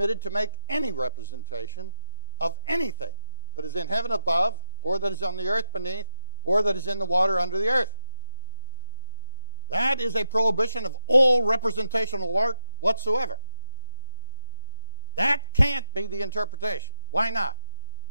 permitted to make any representation of anything that is in heaven above, or that is on the earth beneath, or that is in the water under the earth. That is a prohibition of all representational art whatsoever. That can't be the interpretation. Why not?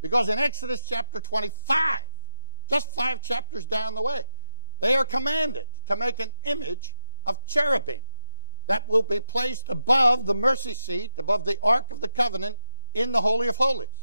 Because in Exodus chapter 25, just five chapters down the way, they are commanded to make an image of cherubim that will be placed above the mercy seat, above the Ark of the Covenant in the Holy of Holies.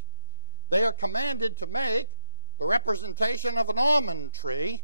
They are commanded to make a representation of an almond tree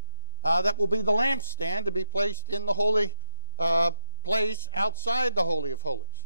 uh, that will be the lampstand to be placed in the holy uh, place outside the Holy of Holies.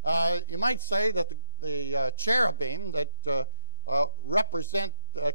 Uh, you might say that the uh, cherubim that uh, uh, represent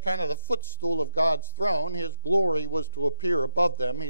kind of the footstool of God's throne, His glory was to appear above them. He,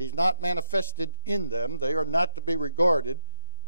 he's not manifested in them. They are not to be regarded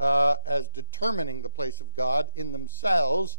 as determining the place of God in themselves,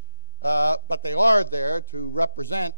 but they are there to represent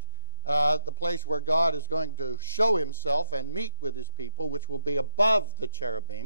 the place where God is going to show Himself and meet with His people, which will be above the cherubim.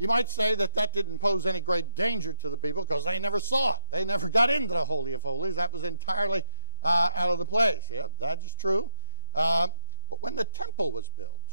you might say that that didn't pose any great danger to the people because they never saw it. They never got into the Holy of Holies. That was entirely uh, out of the place. Yeah, that is true. Uh, but when the temple was built,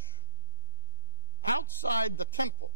outside the temple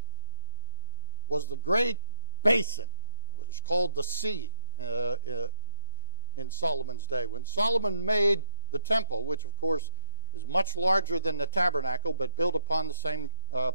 was the great basin, which is called the sea uh, in Solomon's day. When Solomon made the temple, which of course is much larger than the tabernacle, but built upon the same uh,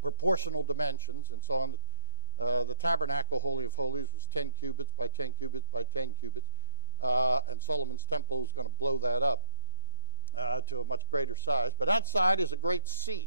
proportional dimensions and so on. Uh, the tabernacle, Holy of Holies, was 10 cubits by 10 cubits by 10 cubits. Uh, and Solomon's temple is going to blow that up uh, to a much greater size. But outside is a great sea.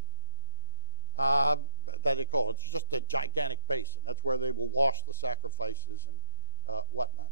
Uh, then it goes into just a gigantic basin. That's where they will wash the sacrifices and uh, whatnot.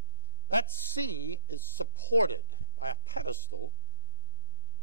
That sea is supported by a pedestal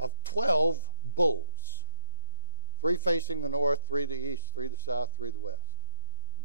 of 12 bulls, three facing the north, three the east, three the south, three the west.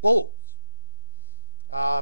Bulls. Uh,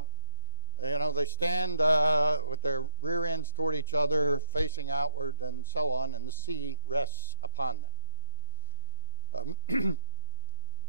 you know, they stand uh, with their rear ends toward each other, facing outward, and so on, and the sea rests upon them. Um,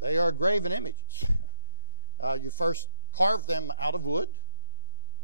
they are graven images. Uh, you first carve them out of wood,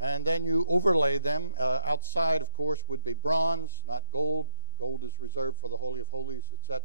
and then you overlay them. Uh, outside, of course, would be bronze, not gold. Gold is reserved for the holy of holies, etc.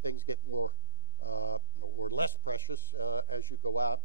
Things get more, uh, more less precious uh, as you go out.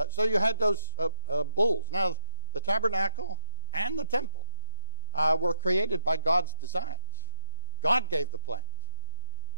Um, so you had those uh, uh, bulls. Now, the tabernacle and the temple uh, were created by God's designs. God gave the plans.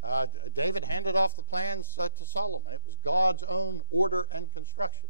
Uh, David handed off the plans uh, to Solomon. It was God's own order and construction.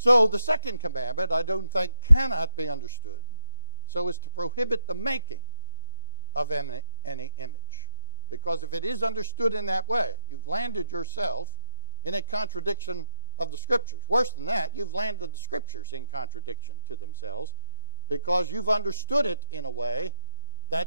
So the second commandment, I don't think, cannot be understood so as to prohibit the making of any, any image. Because if it is understood in that way, you've landed yourself in a contradiction of the Scriptures. Worse than that, you've landed the Scriptures in contradiction to themselves because you've understood it in a way that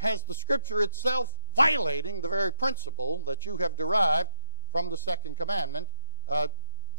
has the Scripture itself violating the very principle that you have derived from the second commandment, uh,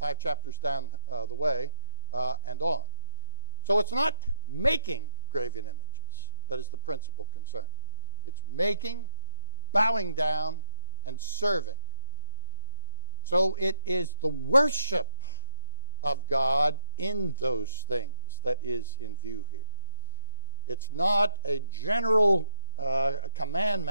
five chapters down uh, the way, uh, and on. So it's not making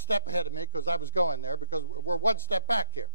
step ahead of me because I was going there because we're one step back here.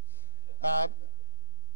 Uh,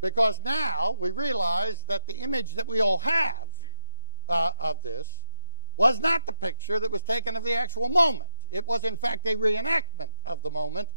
because now we realize that the image that we all have uh, of this was not the picture that was taken of the actual moment. It was, in fact, a reenactment of the moment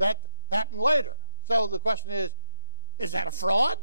that happened later. So the question is, is that fraud?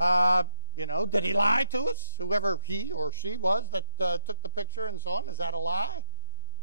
Uh, you know, did he lie to us, whoever he or she was that uh, took the picture and so on? Is that a lie?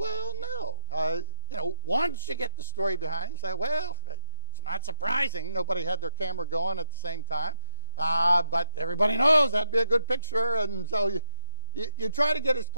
Well, no. Uh, you know, once you get the story behind, say, well, it's not surprising nobody had their camera going at the same time. Uh, but everybody knows that'd be a good picture, and so you, you, you try to get as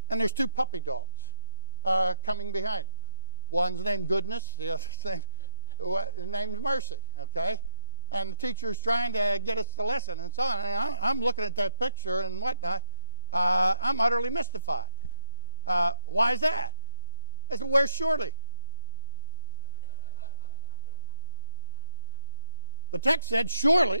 Surely